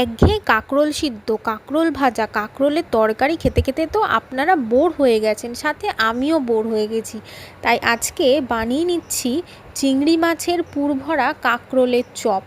একঘেয়ে কাঁকরোল সিদ্ধ, কাঁকরোল ভাজা, কাঁকরোলের তরকারি খেতে খেতে তো আপনারা বোর হয়ে গেছেন, সাথে আমিও বোর হয়ে গেছি। তাই আজকে বানিয়ে নিচ্ছি চিংড়ি মাছের পুরভরা কাঁকরোলের চপ।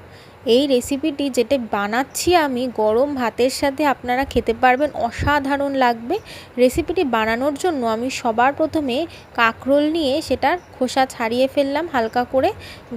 এই রেসিপিটি যেটা বানাচ্ছি আমি গরম ভাতের সাথে আপনারা খেতে পারবেন, অসাধারণ লাগবে। রেসিপিটি বানানোর জন্য আমি সবার প্রথমে কাঁকরোল নিয়ে সেটার খোসা ছাড়িয়ে ফেললাম হালকা করে।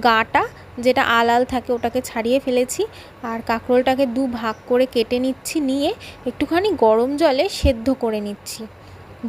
গাটা যেটা আলাল থাকে ওটাকে ছাড়িয়ে ফেলেছি আর কাঁকরোলটাকে দু ভাগ করে কেটে নিচ্ছি, নিয়ে একটুখানি গরম জলে সেদ্ধ করে নিচ্ছি।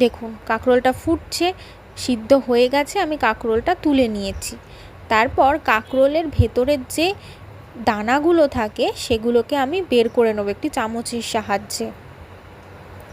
দেখুন কাঁকরোলটা ফুটছে, সিদ্ধ হয়ে গেছে, আমি কাঁকরোলটা তুলে নিয়েছি। তারপর কাঁকরোলের ভেতরের যে দানাগুলো থাকে, সেগুলোকে আমি বের করে নেব একটি চামচের সাহায্যে।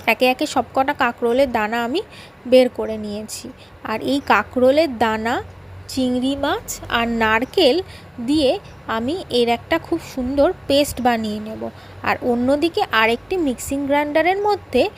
একে একে সবকটা কাঁকরোলের দানা আমি বের করে নিয়েছি। আর এই কাঁকরোলের দানা, চিংড়ি মাছ আর নারকেল দিয়ে আমি এর একটা খুব সুন্দর পেস্ট বানিয়ে নেব। আর অন্যদিকে আরেকটি মিক্সিং গ্রাইন্ডারের মধ্যে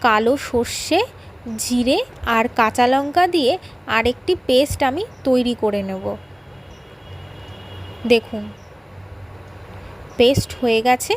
কালো সর্ষে, জিরে আর কাঁচা লঙ্কা দিয়ে আরেকটি পেস্ট আমি তৈরি করে নেব। দেখুন। পেস্ট হয়ে গেছে।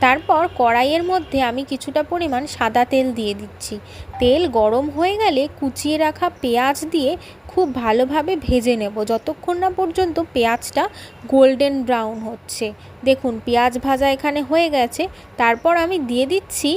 তারপর কড়াইয়ের মধ্যে আমি কিছুটা পরিমাণ সাদা তেল দিয়ে দিচ্ছি। তেল গরম হয়ে গেলে কুচিয়ে রাখা পেঁয়াজ দিয়ে খুব ভালোভাবে ভেজে নেব। যতক্ষণ না পর্যন্ত পেঁয়াজটা গোল্ডেন ব্রাউন হচ্ছে। দেখুন, পেঁয়াজ ভাজা এখানে হয়ে গেছে। তারপর আমি দিয়ে দিচ্ছি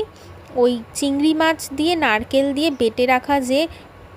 ওই চিংড়ি মাছ দিয়ে নারকেল দিয়ে বেটে রাখা যে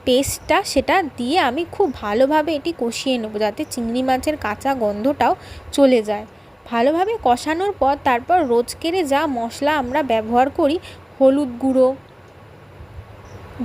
পেস্টটা সেটা দিয়ে আমি খুব ভালোভাবে এটি কষিয়ে নেব যাতে চিংড়ি মাছের কাঁচা গন্ধটাও চলে যায়। ভালোভাবে কষানোর পর তারপর রোজকেরে যা মশলা আমরা ব্যবহার করি, হলুদ গুঁড়ো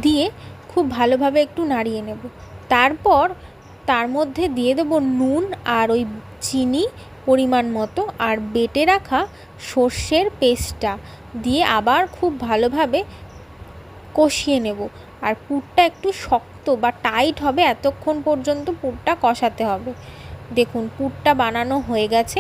দিয়ে খুব ভালোভাবে একটু নাড়িয়ে নেব। তারপর তার মধ্যে দিয়ে দেবো নুন আর ওই চিনি পরিমাণ মতো আর বেটে রাখা সর্ষের পেস্টটা দিয়ে আবার খুব ভালোভাবে কষিয়ে নেব। আর পুরটা একটু শক্ত বা টাইট হবে, এতক্ষণ পর্যন্ত পুরটা কষাতে হবে। দেখুন, পুরটা বানানো হয়ে গেছে।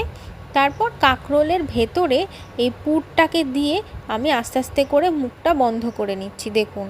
তারপর কাঁকরোলের ভেতরে এই পুরটাকে দিয়ে আমি আস্তে আস্তে করে মুখটা বন্ধ করে নিচ্ছি, দেখুন।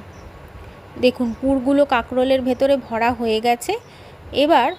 দেখুন, পুরগুলো কাঁকরোলের ভেতরে ভরা হয়ে গেছে। এবার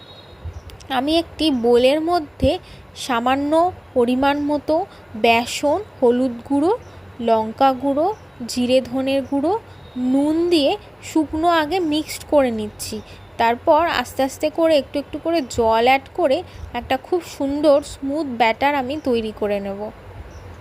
আমি একটি বোলের মধ্যে সামান্য পরিমাণ মতো বেসন, হলুদ গুঁড়ো, লঙ্কা গুঁড়ো, জিরে ধনের গুঁড়ো নুন দিয়ে শুকনো আগে মিক্সড করে নিচ্ছি। তারপর আস্তে আস্তে করে একটু একটু করে জল অ্যাড করে একটা খুব সুন্দর স্মুথ ব্যাটার আমি তৈরি করে নেব।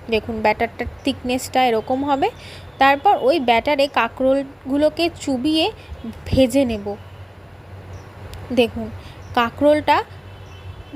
দেখুন ব্যাটারটার থিকনেসটা এরকম হবে। তারপর ওই ব্যাটারে কাঁকরোলগুলোকে চুবিয়ে ভেজে নেব। দেখুন, কাঁকরোলটা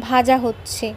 ভাজা হচ্ছে।